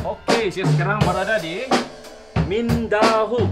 Oke, saya sekarang berada di Mindahu.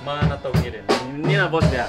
Mana tahu ngirim? ini lah bos ya.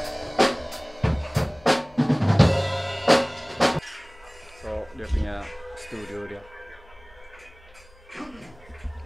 So dia punya studio dia.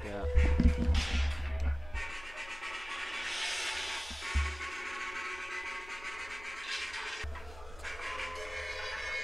Ya.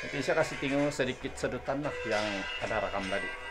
Nanti saya kasih tengok sedikit sedutan lah yang ada rekam tadi.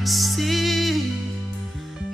Kasih.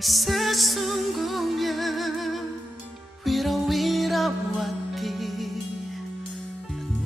Sesungguhnya wira-wirawati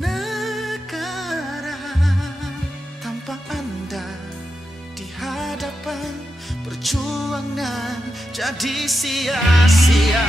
negara tanpa anda di hadapan perjuangan jadi sia-sia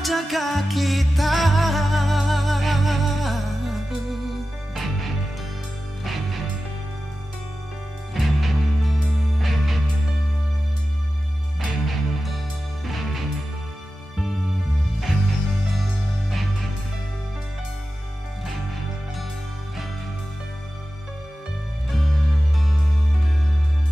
jaga kita